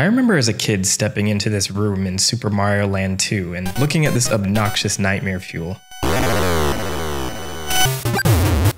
I remember as a kid stepping into this room in Super Mario Land 2 and looking at this obnoxious nightmare fuel.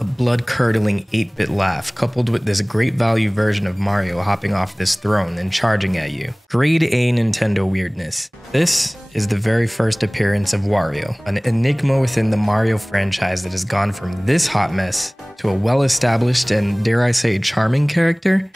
A blood curdling 8 bit laugh, coupled with this great value version of Mario hopping off this throne and charging at you. Grade A Nintendo weirdness. This is the very first appearance of Wario, an enigma within the Mario franchise that has gone from this hot mess to a well established and, dare I say, charming character.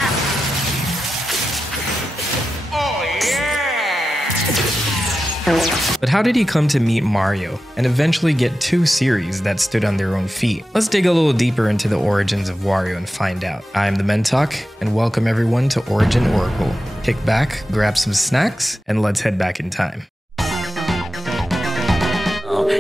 But how did he come to meet Mario and eventually get two series that stood on their own feet? Let's dig a little deeper into the origins of Wario and find out. I am the Mentok, and welcome everyone to Origin Oracle. Kick back, grab some snacks, and let's head back in time.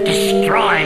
Destroy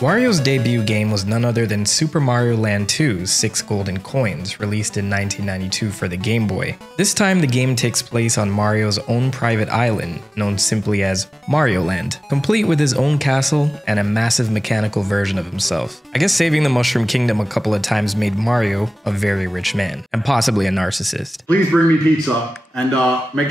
Wario's debut game was none other than Super Mario Land 2's Six Golden Coins, released in 1992 for the Game Boy. This time, the game takes place on Mario's own private island, known simply as Mario Land, complete with his own castle and a massive mechanical version of himself. I guess saving the Mushroom Kingdom a couple of times made Mario a very rich man, and possibly a narcissist. Please bring me pizza and uh, make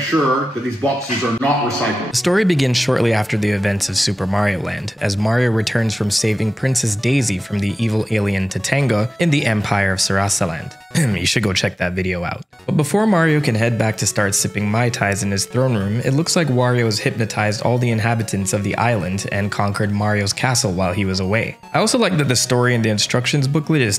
sure that these boxes are not recycled. The story begins shortly after the events of Super Mario Land, as Mario returns from saving Princess Daisy from the evil alien Tatanga in the Empire of Sarasaland. you should go check that video out. But before Mario can head back to start sipping Mai Tais in his throne room, it looks like Wario has hypnotized all the inhabitants of the island and conquered Mario's castle while he was away. I also like that the story in the instructions booklet is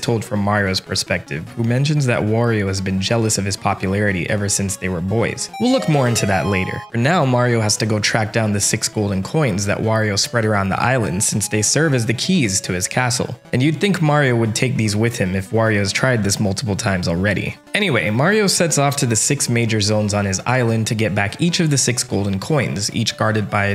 told from Mario's perspective, who mentions that Wario has been jealous of his popularity ever since they were boys. We'll look more into that later. For now, Mario has to go track down the six golden coins that Wario spread around the island since they serve as the keys to his castle. And you'd think Mario would take these with him if Wario has tried this multiple times already. Anyway, Mario sets off to the six major zones on his island to get back each of the six golden coins, each guarded by a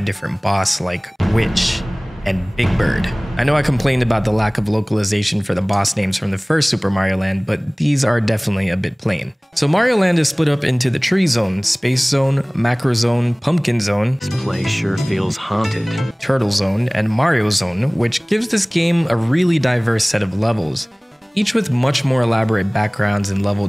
different boss like Witch, and Big Bird. I know I complained about the lack of localization for the boss names from the first Super Mario Land, but these are definitely a bit plain. So Mario Land is split up into the Tree Zone, Space Zone, Macro Zone, Pumpkin Zone, This place sure feels haunted. Turtle Zone, and Mario Zone, which gives this game a really diverse set of levels, each with much more elaborate backgrounds and level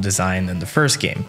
design than the first game.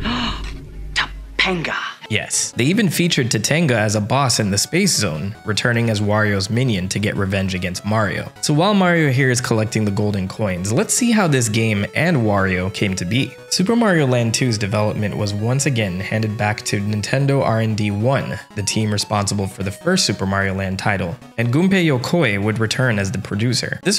Topanga! Yes, they even featured Tatanga as a boss in the Space Zone, returning as Wario's minion to get revenge against Mario. So while Mario here is collecting the golden coins, let's see how this game and Wario came to be. Super Mario Land 2's development was once again handed back to Nintendo R&D 1, the team responsible for the first Super Mario Land title, and Gunpei Yokoi would return as the producer. This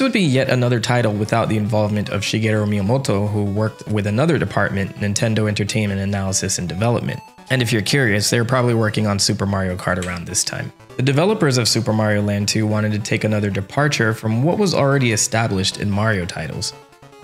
would be yet another title without the involvement of Shigeru Miyamoto, who worked with another department, Nintendo Entertainment Analysis and Development. And if you're curious, they were probably working on Super Mario Kart around this time. The developers of Super Mario Land 2 wanted to take another departure from what was already established in Mario titles.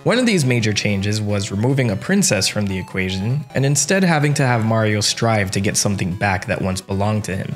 One of these major changes was removing a princess from the equation and instead having to have Mario strive to get something back that once belonged to him.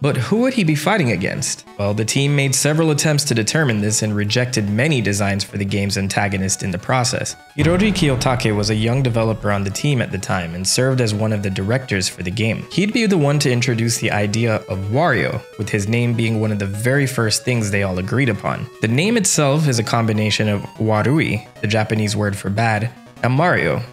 But who would he be fighting against? Well, the team made several attempts to determine this and rejected many designs for the game's antagonist in the process. Hiroji Kiyotake was a young developer on the team at the time and served as one of the directors for the game. He'd be the one to introduce the idea of Wario, with his name being one of the very first things they all agreed upon. The name itself is a combination of Warui, the Japanese word for bad, and Mario,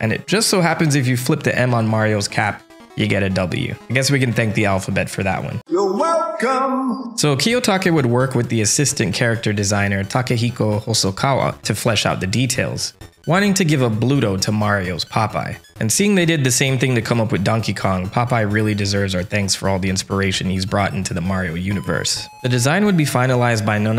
and it just so happens if you flip the M on Mario's cap, you get a W. I guess we can thank the alphabet for that one. You're welcome. So Kiyotake would work with the assistant character designer Takehiko Hosokawa to flesh out the details, wanting to give a Bluto to Mario's Popeye. And seeing they did the same thing to come up with Donkey Kong, Popeye really deserves our thanks for all the inspiration he's brought into the Mario universe. The design would be finalized by none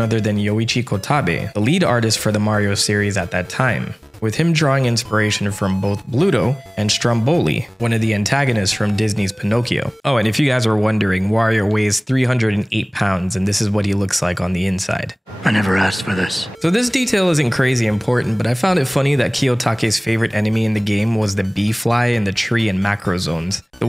other than Yoichi Kotabe, the lead artist for the Mario series at that time, with him drawing inspiration from both Bluto and Stromboli, one of the antagonists from Disney's Pinocchio. Oh, and if you guys were wondering, Wario weighs 308 pounds, and this is what he looks like on the inside. I never asked for this. So this detail isn't crazy important, but I found it funny that Kiyotake's favorite enemy in the game was the bee fly in the tree and macro zones. The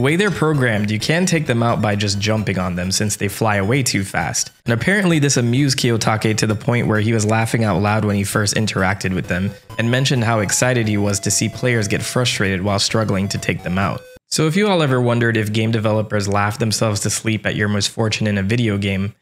way they're programmed, you can take them out by just jumping on them since they fly away too fast. And apparently this amused Kiyotake to the point where he was laughing out loud when he first interacted with them, and mentioned how excited he was to see players get frustrated while struggling to take them out. So if you all ever wondered if game developers laugh themselves to sleep at your misfortune in a video game,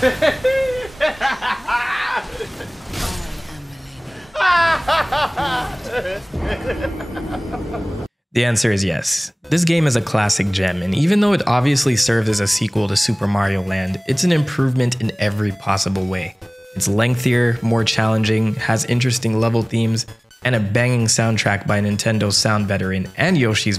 The answer is yes. This game is a classic gem, and even though it obviously serves as a sequel to Super Mario Land, it's an improvement in every possible way. It's lengthier, more challenging, has interesting level themes, and a banging soundtrack by Nintendo's sound veteran and Yoshi's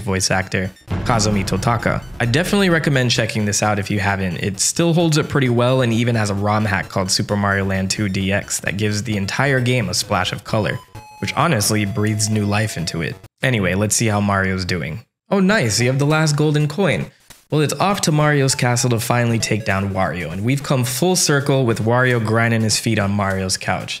voice actor, Kazumi Totaka. I definitely recommend checking this out if you haven't. It still holds up pretty well and even has a ROM hack called Super Mario Land 2 DX that gives the entire game a splash of color, which honestly breathes new life into it. Anyway, let's see how Mario's doing. Oh nice, you have the last golden coin. Well, it's off to Mario's castle to finally take down Wario, and we've come full circle with Wario grinding his feet on Mario's couch.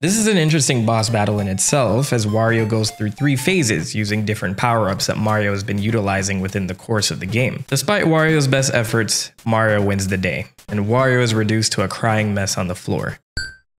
This is an interesting boss battle in itself, as Wario goes through three phases using different power-ups that Mario has been utilizing within the course of the game. Despite Wario's best efforts, Mario wins the day, and Wario is reduced to a crying mess on the floor.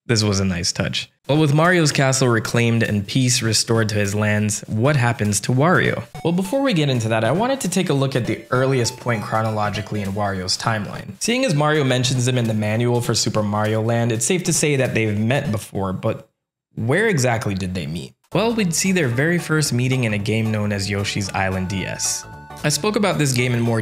This was a nice touch. Well, with Mario's castle reclaimed and peace restored to his lands, what happens to Wario? Well, before we get into that, I wanted to take a look at the earliest point chronologically in Wario's timeline. Seeing as Mario mentions him in the manual for Super Mario Land, it's safe to say that they've met before, but where exactly did they meet? Well, we'd see their very first meeting in a game known as Yoshi's Island DS. I spoke about this game in more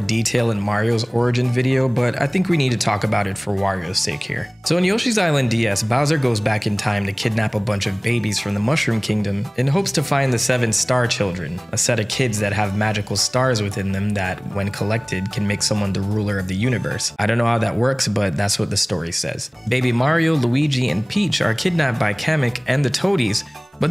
detail in Mario's origin video, but I think we need to talk about it for Wario's sake here. So in Yoshi's Island DS, Bowser goes back in time to kidnap a bunch of babies from the Mushroom Kingdom in hopes to find the seven star children, a set of kids that have magical stars within them that, when collected, can make someone the ruler of the universe. I don't know how that works, but that's what the story says. Baby Mario, Luigi, and Peach are kidnapped by Kamek and the Toadies, but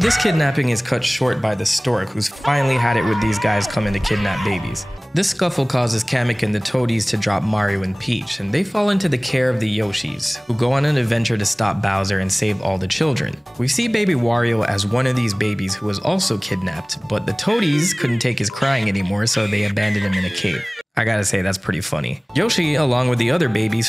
this kidnapping is cut short by the stork, who's finally had it with these guys coming to kidnap babies. This scuffle causes Kamek and the Toadies to drop Mario and Peach, and they fall into the care of the Yoshis, who go on an adventure to stop Bowser and save all the children. We see baby Wario as one of these babies who was also kidnapped, but the Toadies couldn't take his crying anymore, so they abandoned him in a cave. I gotta say, that's pretty funny. Yoshi, along with the other babies,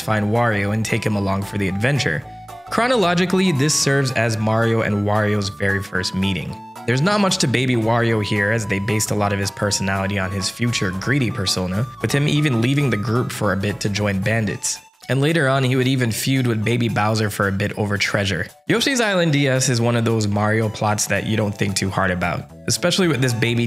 find Wario and take him along for the adventure. Chronologically, this serves as Mario and Wario's very first meeting. There's not much to baby Wario here as they based a lot of his personality on his future greedy persona, with him even leaving the group for a bit to join bandits. And later on, he would even feud with baby Bowser for a bit over treasure. Yoshi's Island DS is one of those Mario plots that you don't think too hard about, especially with this baby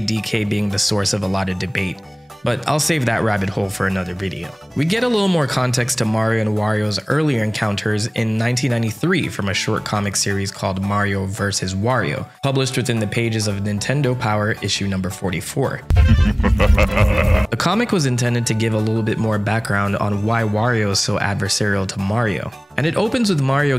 DK being the source of a lot of debate but I'll save that rabbit hole for another video. We get a little more context to Mario and Wario's earlier encounters in 1993 from a short comic series called Mario vs. Wario, published within the pages of Nintendo Power issue number 44. the comic was intended to give a little bit more background on why Wario is so adversarial to Mario. And it opens with Mario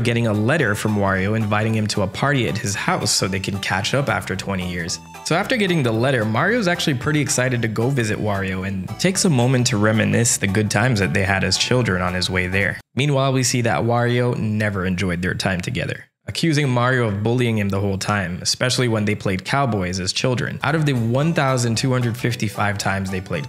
getting a letter from Wario inviting him to a party at his house so they can catch up after 20 years. So after getting the letter, Mario's actually pretty excited to go visit Wario and takes a moment to reminisce the good times that they had as children on his way there. Meanwhile, we see that Wario never enjoyed their time together accusing Mario of bullying him the whole time, especially when they played cowboys as children. Out of the 1,255 times they played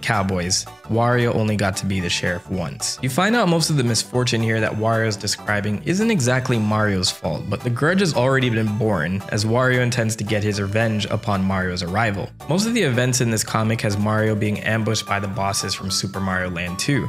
cowboys, Wario only got to be the sheriff once. You find out most of the misfortune here that Wario is describing isn't exactly Mario's fault, but the grudge has already been born, as Wario intends to get his revenge upon Mario's arrival. Most of the events in this comic has Mario being ambushed by the bosses from Super Mario Land 2,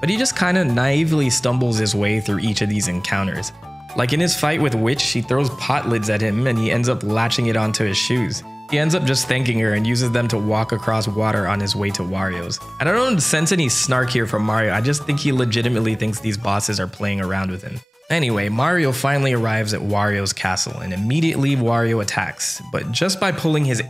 but he just kinda naively stumbles his way through each of these encounters. Like in his fight with Witch, she throws pot lids at him and he ends up latching it onto his shoes. He ends up just thanking her and uses them to walk across water on his way to Wario's. And I don't sense any snark here from Mario, I just think he legitimately thinks these bosses are playing around with him. Anyway, Mario finally arrives at Wario's castle and immediately Wario attacks, but just by pulling his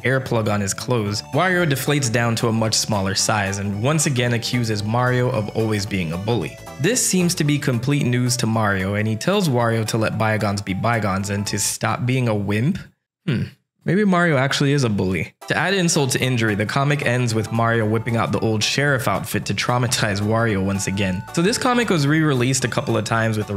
air plug on his clothes, Wario deflates down to a much smaller size and once again accuses Mario of always being a bully. This seems to be complete news to Mario and he tells Wario to let bygones be bygones and to stop being a wimp. Hmm, Maybe Mario actually is a bully. To add insult to injury, the comic ends with Mario whipping out the old sheriff outfit to traumatize Wario once again. So this comic was re-released a couple of times with a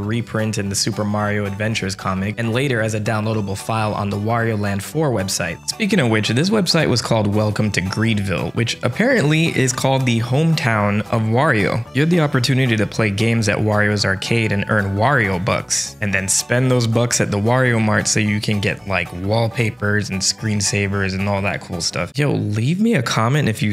reprint in the Super Mario Adventures comic, and later as a downloadable file on the Wario Land 4 website. Speaking of which, this website was called Welcome to Greedville, which apparently is called the hometown of Wario. You had the opportunity to play games at Wario's arcade and earn Wario bucks, and then spend those bucks at the Wario Mart so you can get like wallpapers and screensavers and all that cool stuff. Yo, leave me a comment if you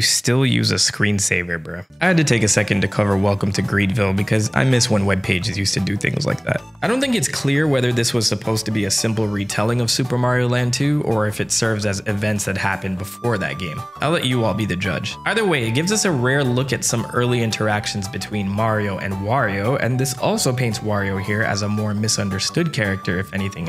still use a screensaver, bro. I had to take a second to cover Welcome to Greedville because I miss when web pages used to do things like that. I don't think it's clear whether this was supposed to be a simple retelling of Super Mario Land 2 or if it serves as events that happened before that game. I'll let you all be the judge. Either way, it gives us a rare look at some early interactions between Mario and Wario, and this also paints Wario here as a more misunderstood character if anything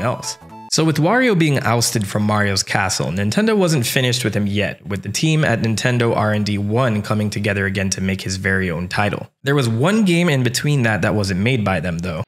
else. So with Wario being ousted from Mario's castle, Nintendo wasn't finished with him yet, with the team at Nintendo R&D 1 coming together again to make his very own title. There was one game in between that that wasn't made by them though.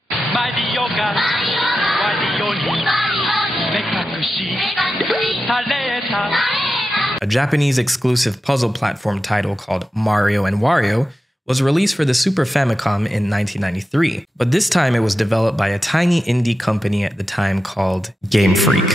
A Japanese exclusive puzzle platform title called Mario and Wario was released for the Super Famicom in 1993, but this time it was developed by a tiny indie company at the time called Game Freak.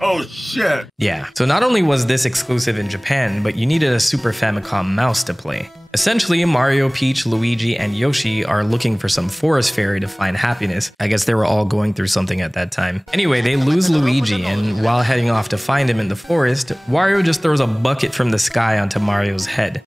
oh shit. Yeah, so not only was this exclusive in Japan, but you needed a Super Famicom mouse to play. Essentially, Mario, Peach, Luigi, and Yoshi are looking for some forest fairy to find happiness. I guess they were all going through something at that time. Anyway, they lose Luigi, and while heading off to find him in the forest, Wario just throws a bucket from the sky onto Mario's head.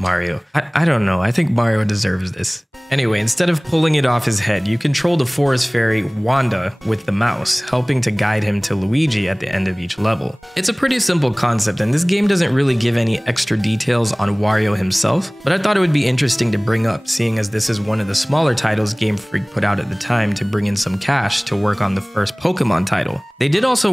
Mario. I, I don't know. I think Mario deserves this. Anyway, instead of pulling it off his head, you control the forest fairy Wanda with the mouse, helping to guide him to Luigi at the end of each level. It's a pretty simple concept, and this game doesn't really give any extra details on Wario himself, but I thought it would be interesting to bring up, seeing as this is one of the smaller titles Game Freak put out at the time to bring in some cash to work on the first Pokemon title. They did also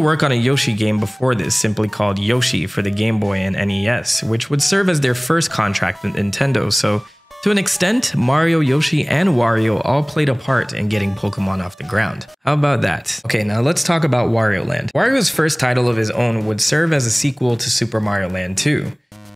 work on a Yoshi game before this, simply called Yoshi for the Game Boy and NES, which would serve as their first contract Nintendo, so to an extent, Mario, Yoshi, and Wario all played a part in getting Pokemon off the ground. How about that? Okay, now let's talk about Wario Land. Wario's first title of his own would serve as a sequel to Super Mario Land 2.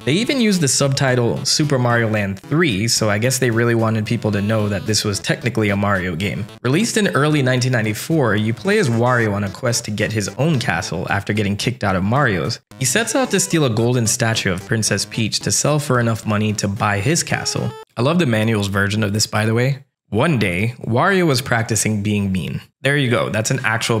They even used the subtitle Super Mario Land 3, so I guess they really wanted people to know that this was technically a Mario game. Released in early 1994, you play as Wario on a quest to get his own castle after getting kicked out of Mario's. He sets out to steal a golden statue of Princess Peach to sell for enough money to buy his castle. I love the manual's version of this by the way. One day, Wario was practicing being mean. There you go, that's an actual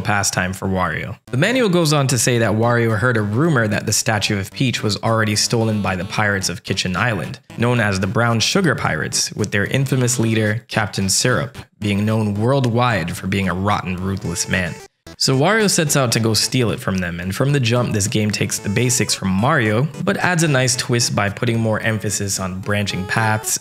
pastime for Wario. The manual goes on to say that Wario heard a rumor that the statue of Peach was already stolen by the pirates of Kitchen Island, known as the Brown Sugar Pirates, with their infamous leader, Captain Syrup, being known worldwide for being a rotten, ruthless man. So Wario sets out to go steal it from them, and from the jump this game takes the basics from Mario, but adds a nice twist by putting more emphasis on branching paths,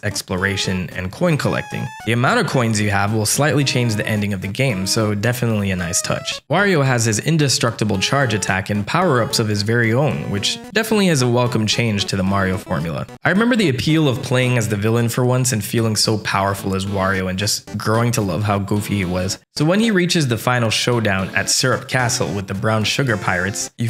exploration, and coin collecting. The amount of coins you have will slightly change the ending of the game, so definitely a nice touch. Wario has his indestructible charge attack and power-ups of his very own, which definitely is a welcome change to the Mario formula. I remember the appeal of playing as the villain for once and feeling so powerful as Wario and just growing to love how goofy he was. So when he reaches the final showdown at Syrup Castle with the brown sugar pirates, you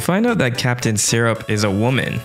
find out that Captain Syrup is a woman.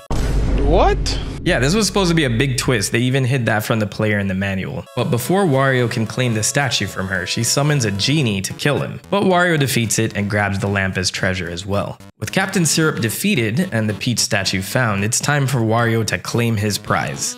What? Yeah, this was supposed to be a big twist. They even hid that from the player in the manual. But before Wario can claim the statue from her, she summons a genie to kill him. But Wario defeats it and grabs the lamp as treasure as well. With Captain Syrup defeated and the Peach statue found, it's time for Wario to claim his prize.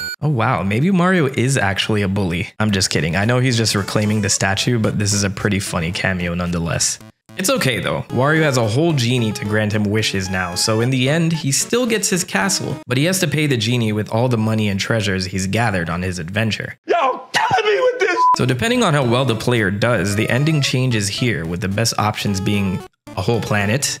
Wow, maybe Mario is actually a bully. I'm just kidding. I know he's just reclaiming the statue, but this is a pretty funny cameo nonetheless. It's okay though, Wario has a whole genie to grant him wishes now, so in the end, he still gets his castle, but he has to pay the genie with all the money and treasures he's gathered on his adventure. Yo, killing me with this! So depending on how well the player does, the ending changes here, with the best options being a whole planet,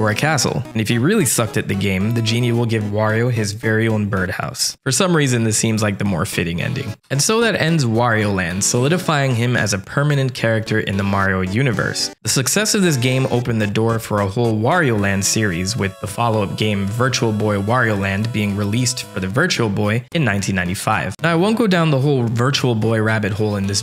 or a castle. And if he really sucked at the game, the genie will give Wario his very own birdhouse. For some reason, this seems like the more fitting ending. And so that ends Wario Land, solidifying him as a permanent character in the Mario universe. The success of this game opened the door for a whole Wario Land series, with the follow-up game Virtual Boy Wario Land being released for the Virtual Boy in 1995. Now I won't go down the whole Virtual Boy rabbit hole in this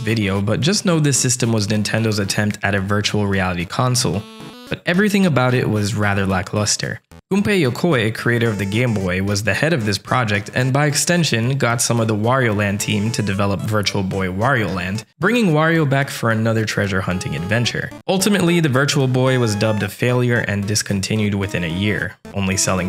video, but just know this system was Nintendo's attempt at a virtual reality console, but everything about it was rather lackluster. Gunpei Yokoi, creator of the Game Boy, was the head of this project and by extension got some of the Wario Land team to develop Virtual Boy Wario Land, bringing Wario back for another treasure hunting adventure. Ultimately, the Virtual Boy was dubbed a failure and discontinued within a year, only selling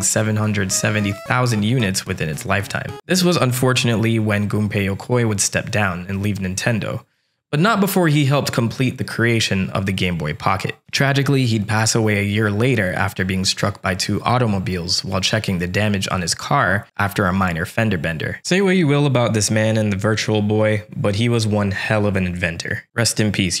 770,000 units within its lifetime. This was unfortunately when Gunpei Yokoi would step down and leave Nintendo, but not before he helped complete the creation of the Game Boy Pocket. Tragically, he'd pass away a year later after being struck by two automobiles while checking the damage on his car after a minor fender bender. Say what you will about this man and the Virtual Boy, but he was one hell of an inventor. Rest in peace,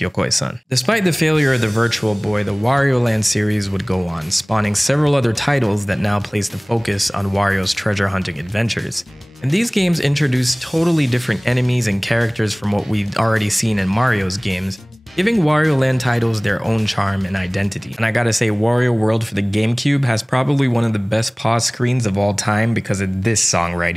Yokoi-san. Despite the failure of the Virtual Boy, the Wario Land series would go on, spawning several other titles that now place the focus on Wario's treasure hunting adventures. And these games introduce totally different enemies and characters from what we've already seen in Mario's games, giving Wario Land titles their own charm and identity. And I gotta say, Wario World for the GameCube has probably one of the best pause screens of all time because of this song right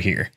here.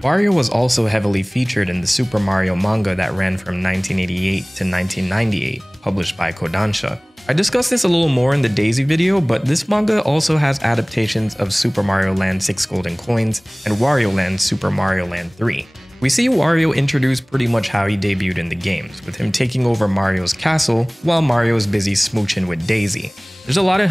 Wario was also heavily featured in the Super Mario manga that ran from 1988 to 1998, published by Kodansha. I discussed this a little more in the Daisy video, but this manga also has adaptations of Super Mario Land 6 Golden Coins and Wario Land Super Mario Land 3. We see Wario introduce pretty much how he debuted in the games, with him taking over Mario's castle while Mario is busy smooching with Daisy. There's a lot of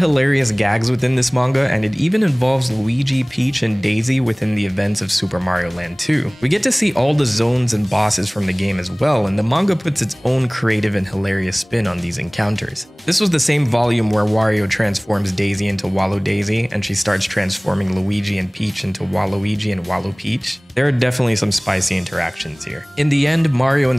hilarious gags within this manga, and it even involves Luigi, Peach, and Daisy within the events of Super Mario Land 2. We get to see all the zones and bosses from the game as well, and the manga puts its own creative and hilarious spin on these encounters. This was the same volume where Wario transforms Daisy into Waluigi Daisy, and she starts transforming Luigi and Peach into Waluigi and Walu Peach. There are definitely some spicy interactions here. In the end, Mario and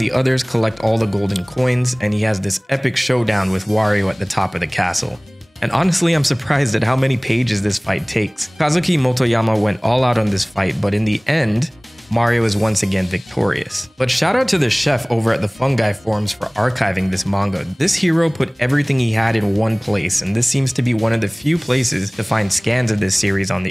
the others collect all the golden coins, and he has this epic showdown with Wario at the top of the castle. And honestly, I'm surprised at how many pages this fight takes. Kazuki Motoyama went all out on this fight, but in the end, Mario is once again victorious. But shout out to the chef over at the Fungi forums for archiving this manga. This hero put everything he had in one place, and this seems to be one of the few places to find scans of this series on the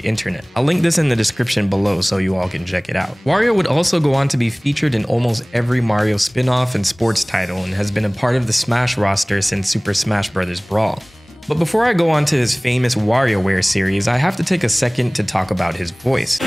internet. I'll link this in the description below so you all can check it out. Wario would also go on to be featured in almost every Mario spin-off and sports title and has been a part of the Smash roster since Super Smash Bros. Brawl. But before I go on to his famous WarioWare series, I have to take a second to talk about his voice.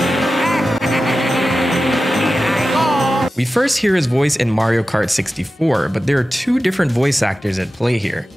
We first hear his voice in Mario Kart 64, but there are two different voice actors at play here.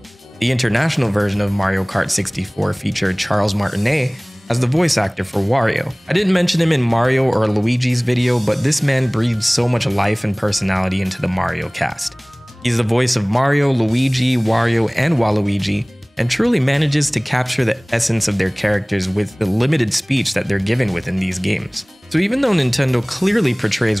The international version of Mario Kart 64 featured Charles Martinet as the voice actor for Wario. I didn't mention him in Mario or Luigi's video, but this man breathes so much life and personality into the Mario cast. He's the voice of Mario, Luigi, Wario, and Waluigi, and truly manages to capture the essence of their characters with the limited speech that they're given within these games. So even though Nintendo clearly portrays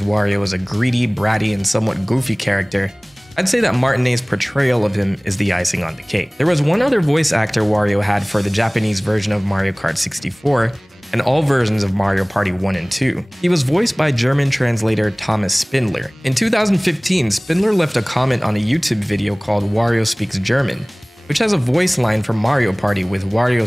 Wario as a greedy, bratty, and somewhat goofy character, I'd say that Martinet's portrayal of him is the icing on the cake. There was one other voice actor Wario had for the Japanese version of Mario Kart 64, and all versions of Mario Party 1 and 2. He was voiced by German translator Thomas Spindler. In 2015, Spindler left a comment on a YouTube video called Wario Speaks German, which has a voice line from Mario Party with Wario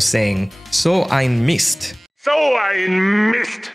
saying, So ein Mist, So ein Mist.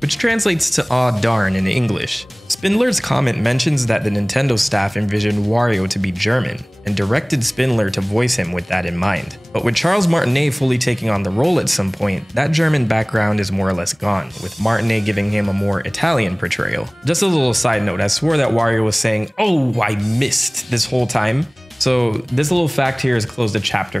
which translates to aw darn in English. Spindler's comment mentions that the Nintendo staff envisioned Wario to be German and directed Spindler to voice him with that in mind. But with Charles Martinet fully taking on the role at some point, that German background is more or less gone, with Martinet giving him a more Italian portrayal. Just a little side note, I swore that Wario was saying, Oh, I missed this whole time, so this little fact here has closed a chapter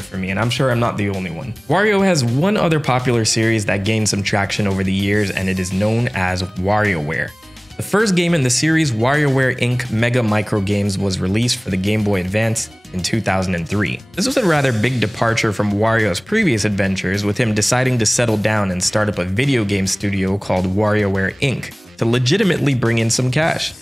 for me, and I'm sure I'm not the only one. Wario has one other popular series that gained some traction over the years, and it is known as WarioWare. The first game in the series, WarioWare Inc. Mega Micro Games, was released for the Game Boy Advance in 2003. This was a rather big departure from Wario's previous adventures, with him deciding to settle down and start up a video game studio called WarioWare Inc. to legitimately bring in some cash.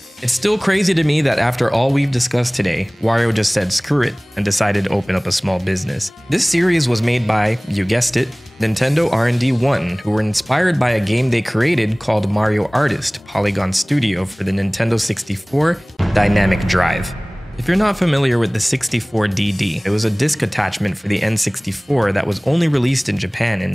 It's still crazy to me that after all we've discussed today, Wario just said screw it and decided to open up a small business. This series was made by, you guessed it, Nintendo R&D 1, who were inspired by a game they created called Mario Artist Polygon Studio for the Nintendo 64 Dynamic Drive. If you're not familiar with the 64DD, it was a disc attachment for the N64 that was only released in Japan in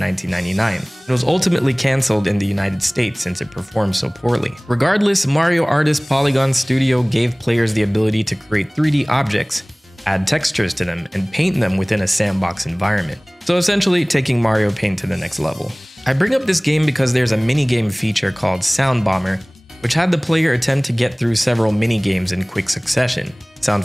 1999. It was ultimately cancelled in the United States since it performed so poorly. Regardless, Mario Artist Polygon Studio gave players the ability to create 3D objects, add textures to them, and paint them within a sandbox environment. So essentially, taking Mario Paint to the next level. I bring up this game because there's a minigame feature called Sound Bomber, which had the player attempt to get through several mini-games in quick succession. Sound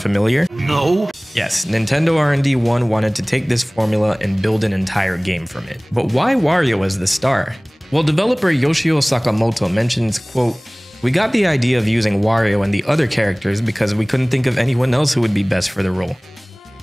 familiar? No. Yes, Nintendo R&D 1 wanted to take this formula and build an entire game from it. But why Wario as the star? Well, developer Yoshio Sakamoto mentions, quote, We got the idea of using Wario and the other characters because we couldn't think of anyone else who would be best for the role.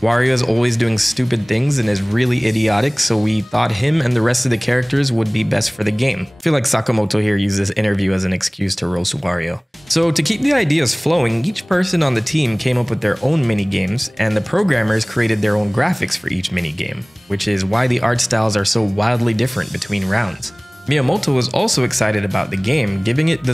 Wario is always doing stupid things and is really idiotic, so we thought him and the rest of the characters would be best for the game. I feel like Sakamoto here used this interview as an excuse to roast Wario. So to keep the ideas flowing, each person on the team came up with their own mini games, and the programmers created their own graphics for each mini game, which is why the art styles are so wildly different between rounds. Miyamoto was also excited about the game, giving it the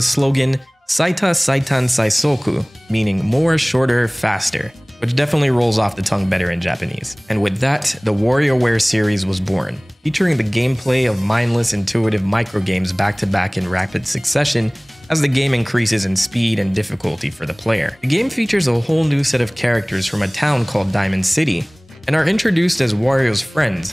slogan Saita Saitan Saisoku, meaning more, shorter, faster which definitely rolls off the tongue better in Japanese. And with that, the WarioWare series was born, featuring the gameplay of mindless, intuitive microgames back to back in rapid succession as the game increases in speed and difficulty for the player. The game features a whole new set of characters from a town called Diamond City, and are introduced as Wario's friends,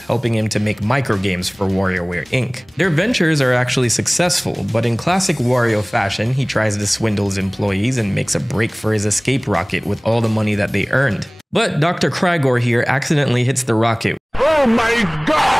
helping him to make microgames for WarioWare Inc. Their ventures are actually successful, but in classic Wario fashion, he tries to swindle his employees and makes a break for his escape rocket with all the money that they earned. But Dr. Crygor here accidentally hits the rocket. Oh my god!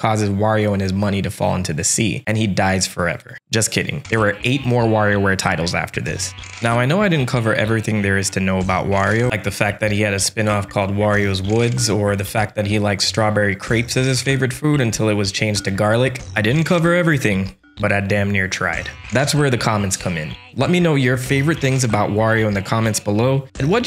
Causes Wario and his money to fall into the sea, and he dies forever. Just kidding. There were eight more WarioWare titles after this. Now, I know I didn't cover everything there is to know about Wario, like the fact that he had a spin-off called Wario's Woods, or the fact that he liked strawberry crepes as his favorite food until it was changed to garlic. I didn't cover everything, but I damn near tried. That's where the comments come in. Let me know your favorite things about Wario in the comments below, and what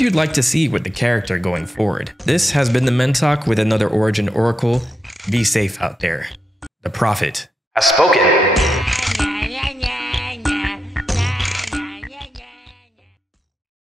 you'd like to see with the character going forward. This has been the Mentok with another Origin Oracle. Be safe out there. The Prophet has spoken.